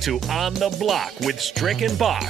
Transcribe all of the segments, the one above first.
to On the Block with Strick and Bach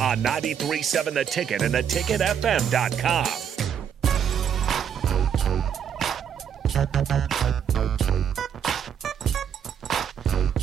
on 93.7 The Ticket and theticketfm.com.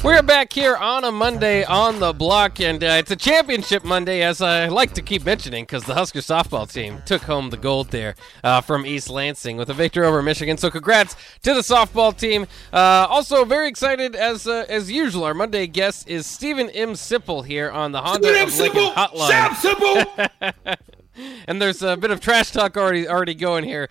We're back here on a Monday on the block, and uh, it's a championship Monday, as I like to keep mentioning, because the Husker softball team took home the gold there uh, from East Lansing with a victory over Michigan. So, congrats to the softball team. Uh, also, very excited as uh, as usual. Our Monday guest is Stephen M. Sipple here on the Honda of Lincoln Hotline. and there's a bit of trash talk already already going here.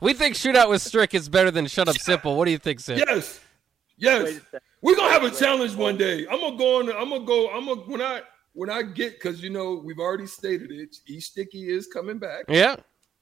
We think shootout with Strick is better than shut up Sipple. What do you think, Sip? Yes, yes. We're gonna have a challenge one day. I'm gonna go on. I'm gonna go. I'm gonna when I when I get because you know we've already stated it. E Sticky is coming back. Yeah.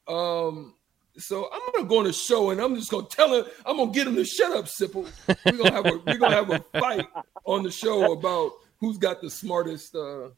Um. So I'm gonna go on a show and I'm just gonna tell him. I'm gonna get him to shut up, Sipple. We're gonna have a we're gonna have a fight on the show about who's got the smartest uh,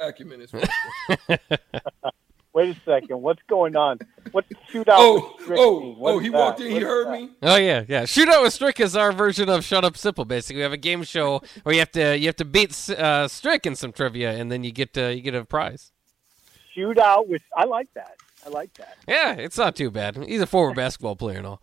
acumen. As Wait a second. What's going on? What's shootout? Oh, oh, oh! He walked in. He heard that? me. Oh yeah, yeah. Shootout with Strick is our version of Shut Up Sipple. Basically, we have a game show where you have to you have to beat uh, Strick in some trivia, and then you get uh, you get a prize. Shootout with I like that. I like that. Yeah, it's not too bad. He's a former basketball player and all.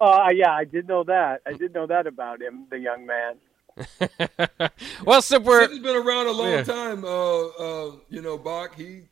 Uh, yeah, I did know that. I did know that about him, the young man. well, Sip, we're He's been around a long Yeah. time. Uh, uh, you know, Bach. He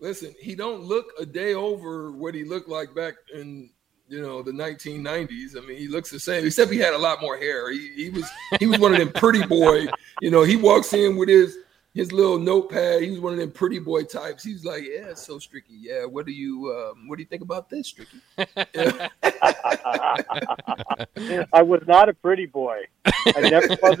listen. He don't look a day over what he looked like back in you know the 1990s. I mean, he looks the same, except he had a lot more hair. He, he was he was one of them pretty boy. You know, he walks in with his his little notepad. He was one of them pretty boy types. He's like, yeah, so Stricky. Yeah, what do you um, what do you think about this, Stricky? I was not a pretty boy. I never was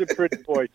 a pretty boy.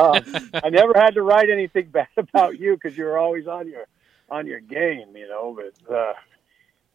Um, I never had to write anything bad about you because you were always on your on your game, you know. But uh,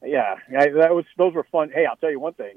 yeah, I, that was those were fun. Hey, I'll tell you one thing;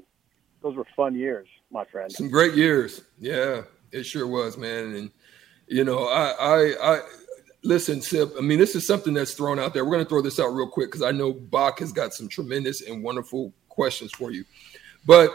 those were fun years, my friend. Some great years. Yeah, it sure was, man. And you know, I I I listen, Sip. I mean, this is something that's thrown out there. We're gonna throw this out real quick because I know Bach has got some tremendous and wonderful questions for you. But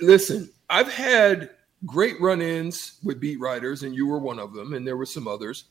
listen, I've had great run-ins with beat writers, and you were one of them, and there were some others.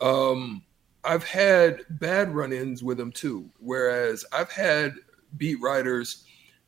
Um, I've had bad run-ins with them too. Whereas I've had beat writers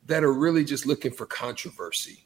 that are really just looking for controversy.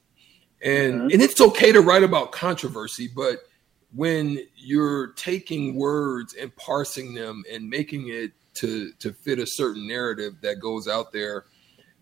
And and it's okay to write about controversy, but when you're taking words and parsing them and making it to to fit a certain narrative that goes out there,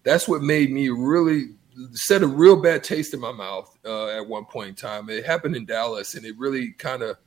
that's what made me really set a real bad taste in my mouth uh, at one point in time. It happened in Dallas, and it really kind of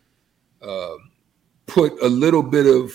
uh, put a little bit of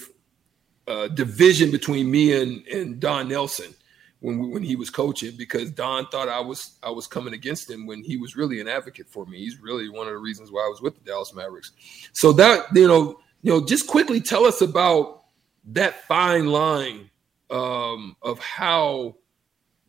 uh, division between me and and Don Nelson when when he was coaching because Don thought I was I was coming against him when he was really an advocate for me. He's really one of the reasons why I was with the Dallas Mavericks. So that you know you know just quickly tell us about that fine line um, of how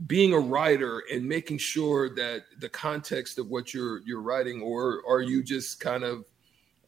being a writer and making sure that the context of what you're you're writing or are you just kind of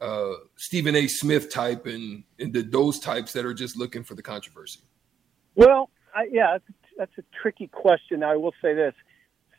uh, Stephen A. Smith type and, and the, those types that are just looking for the controversy. Well, I, yeah, that's, a tricky question. I will say this: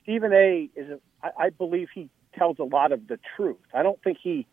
Stephen A. is, a, I, I believe he tells a lot of the truth. I don't think he,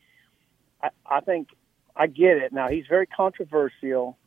I, I think I get it. Now he's very controversial,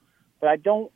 but I don't.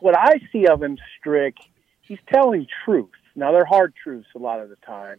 What I see of him, Strick, he's telling truth. Now they're hard truths a lot of the time,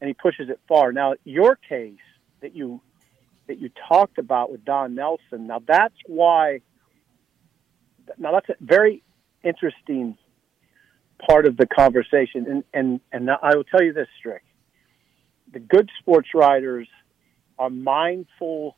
and he pushes it far. Now your case that you that you talked about with Don Nelson. Now that's why. Now that's a very interesting part of the conversation, and and and I will tell you this, Strick. The good sports writers are mindful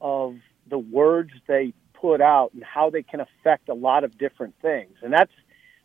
of the words they put out and how they can affect a lot of different things, and that's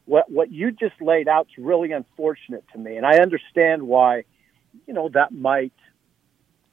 what what you just laid out is really unfortunate to me, and I understand why, you know, that might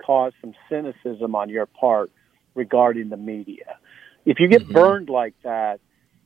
cause some cynicism on your part regarding the media. If you get Mhm. burned like that,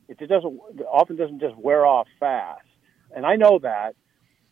it doesn't it often doesn't just wear off fast. And I know that.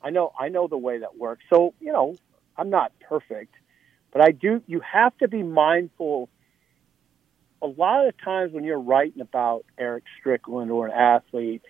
I know I know the way that works. So, you know, I'm not perfect, but I do you have to be mindful a lot of times when you're writing about Eric Strickland or an athlete,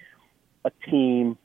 a team,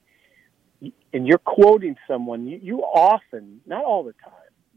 and you're quoting someone, you, you often, not all the time,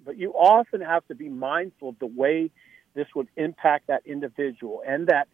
but you often have to be mindful of the way this would impact that individual and that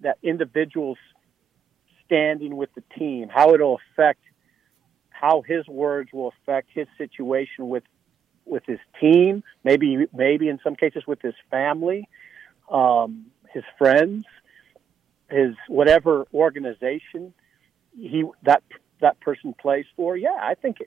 that individual's standing with the team, how it'll affect how his words will affect his situation with with his team, maybe maybe in some cases with his family, um, his friends, his whatever organization he that that person plays for. Yeah, I think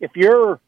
if you're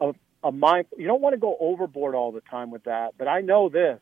a, a mindful, you don't want to go overboard all the time with that. But I know this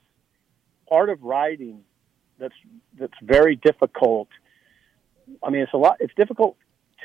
part of writing that's that's very difficult. I mean, it's a lot. It's difficult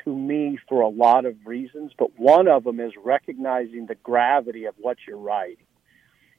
to me for a lot of reasons, but one of them is recognizing the gravity of what you're writing.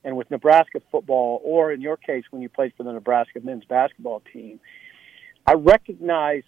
And with Nebraska football, or in your case, when you played for the Nebraska men's basketball team, I recognize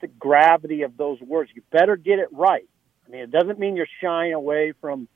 the gravity of those words. You better get it right. I mean, it doesn't mean you're shying away from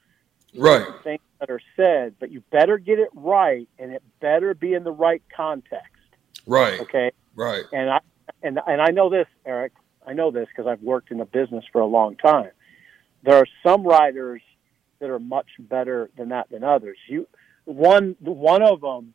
right things that are said, but you better get it right, and it better be in the right context. Right. Okay. Right. And I and and I know this, Eric. I know this because I've worked in the business for a long time. There are some writers that are much better than that than others. You one one of them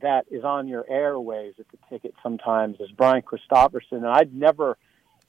that is on your airways at the ticket sometimes is Brian Christopherson, and I'd never.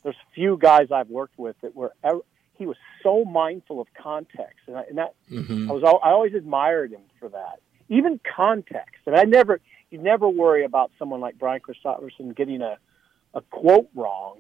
There's few guys I've worked with that were ever, he was so mindful of context, and, I, and that mm-hmm. I was I always admired him for that. Even context, and I never you never worry about someone like Brian Christopherson getting a a quote wrong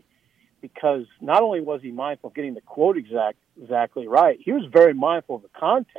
because not only was he mindful of getting the quote exact exactly right, he was very mindful of the context.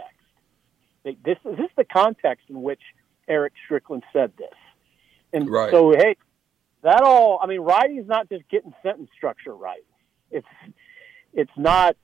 This is this the context in which Eric Strickland said this. And right. so, hey, that all, I mean, writing is not just getting sentence structure right. It's, it's not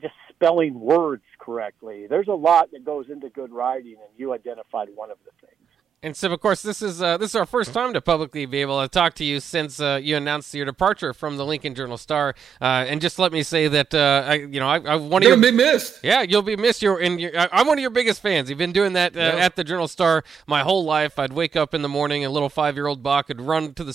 just spelling words correctly. There's a lot that goes into good writing, and you identified one of the things. And so, of course, this is uh, this is our first time to publicly be able to talk to you since uh, you announced your departure from the Lincoln Journal Star. Uh, and just let me say that uh, I, you know, I, I one You're of your be missed. Yeah, you'll be missed. You're in. Your, I'm one of your biggest fans. You've been doing that uh, Yeah. at the Journal Star my whole life. I'd wake up in the morning, a little five year old Bach would run to the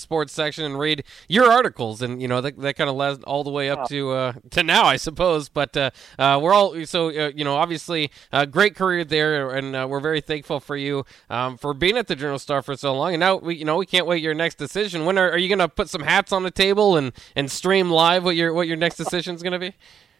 sports section and read your articles, and you know that, that kind of led all the way up to uh, to now, I suppose. But uh, uh, we're all so uh, you know, obviously, great career there, and uh, we're very thankful for you um, for being at the Journal Star for so long. And now we, you know, we can't wait your next decision. When are, are you going to put some hats on the table and, and stream live what your what your next decision is going to be?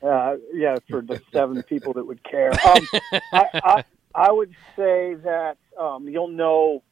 Uh, yeah, for the seven people that would care. Um, I, I, I would say that um, you'll know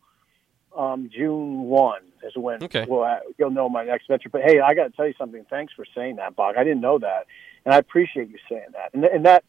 um, June 1 is when Okay. well, I, you'll know my next venture. But hey, I got to tell you something. Thanks for saying that, Bach. I didn't know that. And I appreciate you saying that. And, and that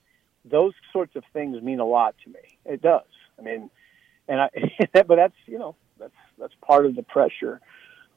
those sorts of things mean a lot to me. It does. I mean, and I, but that's, you know, that's, that's part of the pressure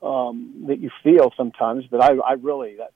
um, that you feel sometimes. But I, I really, that,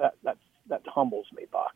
that, that, that humbles me, Bach.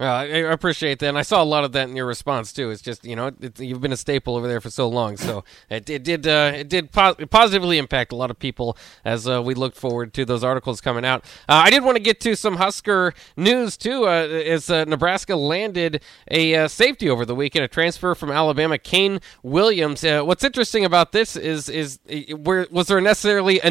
Well, I, appreciate that, and I saw a lot of that in your response too. It's just you know it, you've been a staple over there for so long, so it, it did uh, it did po- positively impact a lot of people as uh, we looked forward to those articles coming out. Uh, I did want to get to some Husker news too, uh, as uh, Nebraska landed a uh, safety over the weekend, a transfer from Alabama, Kaine Williams. Uh, what's interesting about this is is uh, where was there necessarily a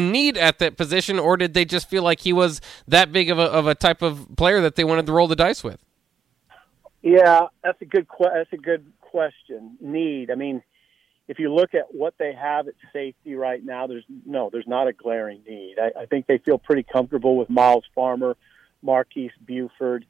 need at that position, or did they just feel like he was that big of a, of a type of player that they wanted to roll the dice with? Yeah, that's a good que- that's a good question. Need. I mean, if you look at what they have at safety right now, there's no, there's not a glaring need. I, I think they feel pretty comfortable with Myles Farmer, Marques Buford.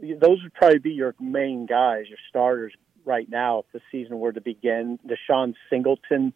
Those would probably be your main guys, your starters right now if the season were to begin. DeShon Singleton,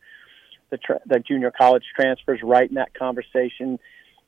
the tra- the junior college transfers, right in that conversation.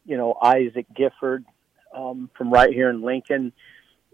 You know, Isaac Gifford um, from right here in Lincoln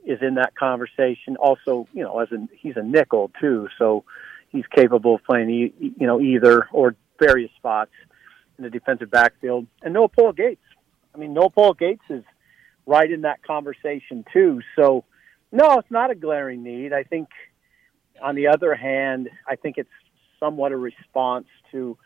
is in that conversation. Also, you know, as a he's a nickel too, so he's capable of playing e- you know either or various spots in the defensive backfield. And Noa Pola-Gates. I mean, Noa Pola-Gates is right in that conversation too. So, no, it's not a glaring need. I think, on the other hand, I think it's somewhat a response to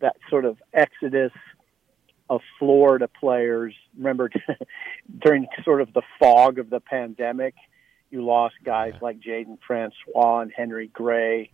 that sort of exodus of Florida players. Remember, during sort of the fog of the pandemic, you lost guys like Jaiden Francois and Henry Gray.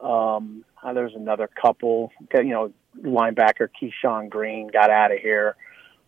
Um, uh, there's another couple, you know, linebacker Keyshawn Greene got out of here.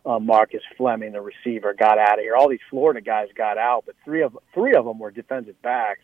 Uh, Marcus Fleming, the receiver, got out of here. All these Florida guys got out, but three of three of them were defensive backs.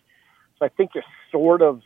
So I think you're sort of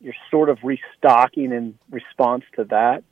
you're sort of restocking in response to that.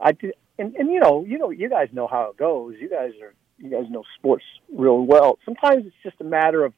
I and, and you know, you know, you guys know how it goes. You guys are, you guys know sports real well. Sometimes it's just a matter of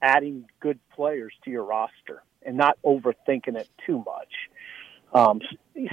adding good players to your roster and not overthinking it too much. Um,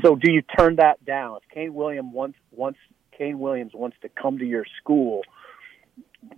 so, do you turn that down if Kaine Williams wants wants Kaine Williams wants to come to your school?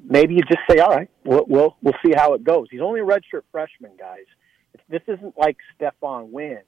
Maybe you just say, "All right, we'll we'll, we'll see how it goes." He's only a redshirt freshman, guys. If This isn't like Stephon Wynn,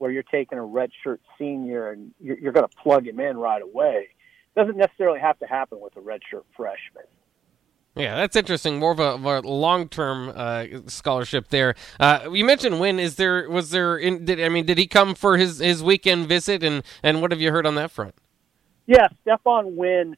where you're taking a redshirt senior and you're, you're going to plug him in right away. Doesn't necessarily have to happen with a redshirt freshman. Yeah, that's interesting. More of a, a long-term uh, scholarship there. Uh, you mentioned Wynn. Is there was there? In, did I mean did he come for his, his weekend visit? And and what have you heard on that front? Yeah, Stephon Wynn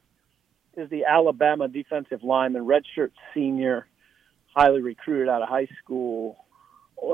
is the Alabama defensive lineman, redshirt senior, highly recruited out of high school.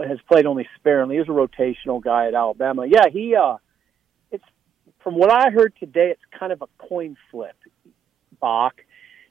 Has played only sparingly. He's a rotational guy at Alabama. Yeah, he. Uh, it's from what I heard today. It's kind of a coin flip. Bach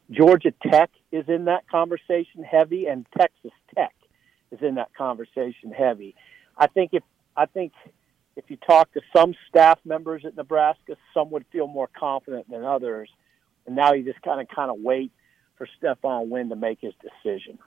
Georgia Tech is in that conversation heavy, and Texas Tech is in that conversation heavy. I think if I think if you talk to some staff members at Nebraska, some would feel more confident than others. And now you just kind of kind of wait for Stephon Wynn to make his decision.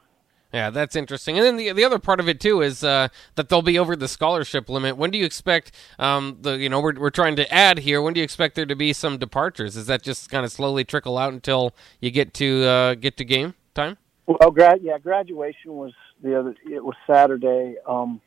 Yeah, that's interesting. And then the the other part of it too is uh, that they'll be over the scholarship limit. When do you expect um, the you know we're we're trying to add here? When do you expect there to be some departures? Is that just kind of slowly trickle out until you get to uh, get to game time? Well, grad yeah, graduation was the other. It was Saturday. Um,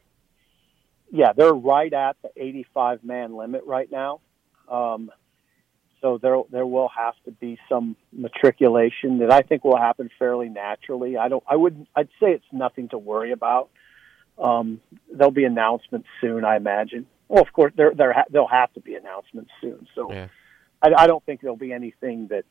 yeah, they're right at the 85 man limit right now. Um, so there there will have to be some matriculation that I think will happen fairly naturally. I don't I would I'd say it's nothing to worry about. Um, there'll be announcements soon, I imagine. Well, of course there there ha- there'll have to be announcements soon. So yeah. I, I don't think there'll be anything that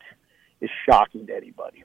is shocking to anybody.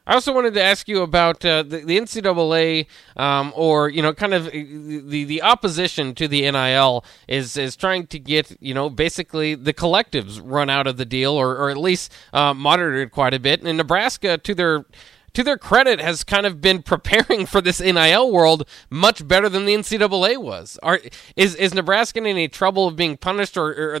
I also wanted to ask you about uh, the, the, NCAA, um, or you know, kind of uh, the the opposition to the NIL is is trying to get you know basically the collectives run out of the deal, or or at least uh, monitored quite a bit. And Nebraska, to their to their credit, has kind of been preparing for this NIL world much better than the NCAA was. Are is is Nebraska in any trouble of being punished, or, or are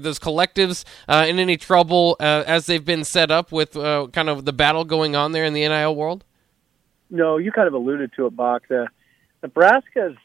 those collectives uh, in any trouble uh, as they've been set up with uh, kind of the battle going on there in the NIL world? No, you kind of alluded to it, Bach. The Nebraska's.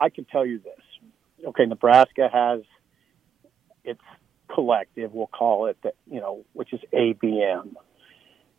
I can tell you this. Okay, Nebraska has its collective, we'll call it, that you know, which is ABM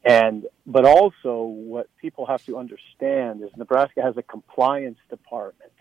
and but also what people have to understand is Nebraska has a compliance department,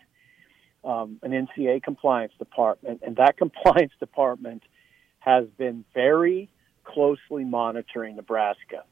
um, an NCA compliance department, and that compliance department has been very closely monitoring Nebraska.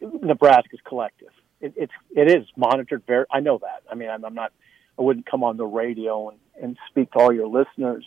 Nebraska's collective. It, it's it is monitored very. I know that. I mean, I'm, I'm not. I wouldn't come on the radio and, and speak to all your listeners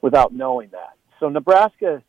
without knowing that. So Nebraska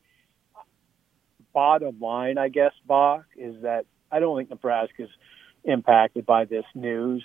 bottom line, I guess, Bach, is that I don't think Nebraska's impacted by this news.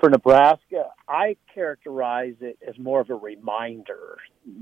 For Nebraska, I characterize it as more of a reminder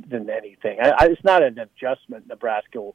than anything. I, I, it's not an adjustment Nebraska will,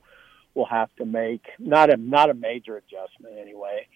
will have to make. Not a not a major adjustment anyway.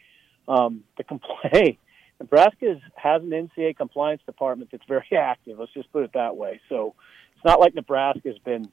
Um, the complaint. Nebraska has an NCA compliance department that's very active. Let's just put it that way. So it's not like Nebraska's been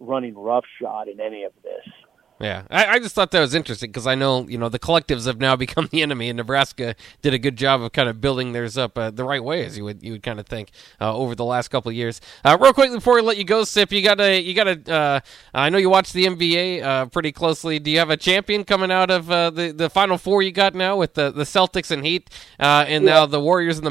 running roughshod in any of this. Yeah, I, I, just thought that was interesting because I know you know the collectives have now become the enemy, and Nebraska did a good job of kind of building theirs up uh, the right way, as you would you would kind of think uh, over the last couple of years. Uh, real quickly before we let you go, Sip, you got a you got a. Uh, I know you watch the NBA uh, pretty closely. Do you have a champion coming out of uh, the the Final Four you got now with the the Celtics and Heat, and yeah. now the Warriors and the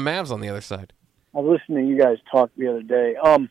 Mavs on the other side? I was listening to you guys talk the other day. Um,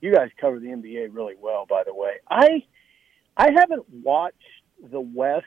you guys cover the NBA really well, by the way. I I haven't watched the West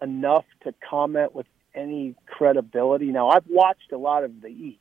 enough to comment with any credibility. Now, I've watched a lot of the East,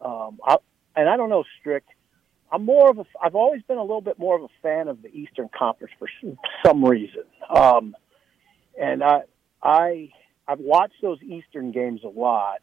um, I, and I don't know, Strick. I'm more of a. I've always been a little bit more of a fan of the Eastern Conference for some reason, um, and I, I, I've watched those Eastern games a lot.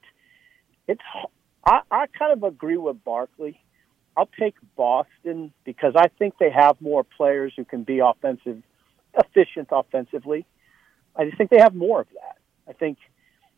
It's. I, I kind of agree with Barkley. I'll take Boston because I think they have more players who can be offensive, efficient offensively. I just think they have more of that. I think,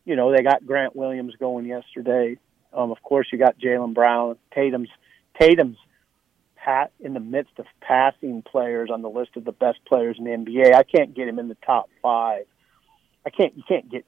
you know, they got Grant Williams going yesterday. Um, of course, you got Jaylen Brown. Tatum's Tatum's pat in the midst of passing players on the list of the best players in the NBA. I can't get him in the top five. I can't. You can't get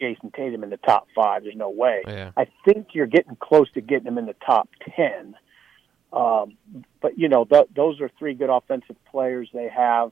Jayson Tatum in the top five. There's no way. Yeah. I think you're getting close to getting him in the top ten. Um, but you know, th- those are three good offensive players they have.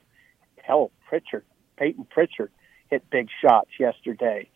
Hell, Pritchard, Payton Pritchard hit big shots yesterday.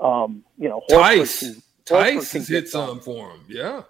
Um, you know, Horford Tice. can- Tice has hit some. for him. Yeah.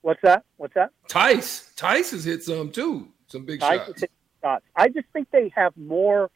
What's that? What's that? Tice. Tice has hit some too. Some big Tice shots. shots. I just think they have more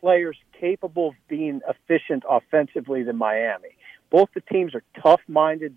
players capable of being efficient offensively than Miami. Both the teams are tough-minded.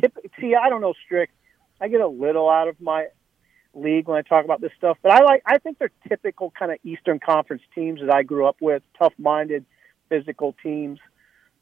Tip, see, I don't know, Strick. I get a little out of my league when I talk about this stuff, but I like. I think they're typical kind of Eastern Conference teams that I grew up with, tough-minded, physical teams,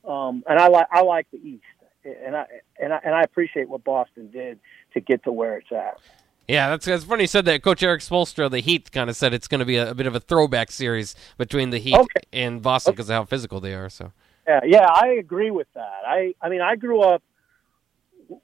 um, and I like. I like the East, and I and I and I appreciate what Boston did to get to where it's at. Yeah, that's, that's funny you said that. Coach Erik Spoelstra, the Heat, kind of said it's going to be a, a bit of a throwback series between the Heat Okay. and Boston because of how physical they are. So Yeah, yeah, I agree with that. I, I mean, I grew up.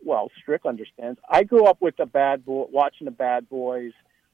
Well, Strick understands. I grew up with the bad boy, watching the Bad Boys,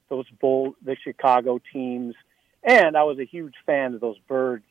those bull, the Chicago teams, and I was a huge fan of those Bird,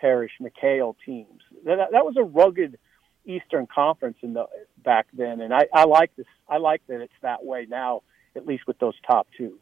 Parish, McHale teams. That, that was a rugged Eastern Conference in the back then, and I, I like this. I like that it's that way now, at least with those top two.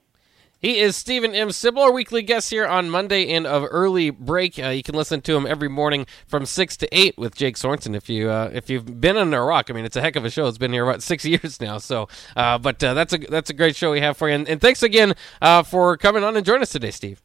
He is Stephen M. Sipple, our weekly guest here on Monday and of early break. Uh, you can listen to him every morning from six to eight with Jake Sorensen. If you uh, if you've been in Iraq, I mean, it's a heck of a show. It's been here about six years now. So, uh, but uh, that's a that's a great show we have for you. And, and thanks again uh, for coming on and joining us today, Steve.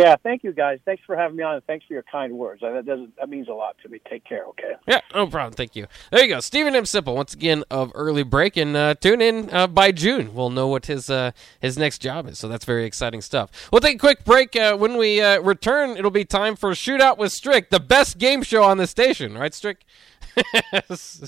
Yeah, thank you guys. Thanks for having me on, and thanks for your kind words. That doesn't that means a lot to me. Take care. Okay. Yeah, no problem. Thank you. There you go, Stephen M. Sipple once again of early break, and uh, tune in uh, by June. We'll know what his uh, his next job is. So that's very exciting stuff. We'll take a quick break. Uh, when we uh, return, it'll be time for Shootout with Strick, the best game show on the station, right, Strick?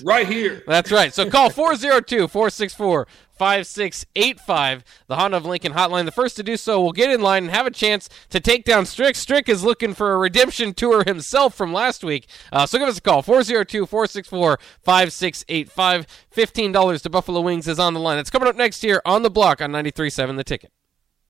Right here. That's right. So call 402 464 5685, the Honda of Lincoln hotline. The first to do so will get in line and have a chance to take down Strick. Strick is looking for a redemption tour himself from last week. Uh, so give us a call 402 464 5685. $15 to Buffalo Wings is on the line. It's coming up next here on the block on 93.7 The Ticket.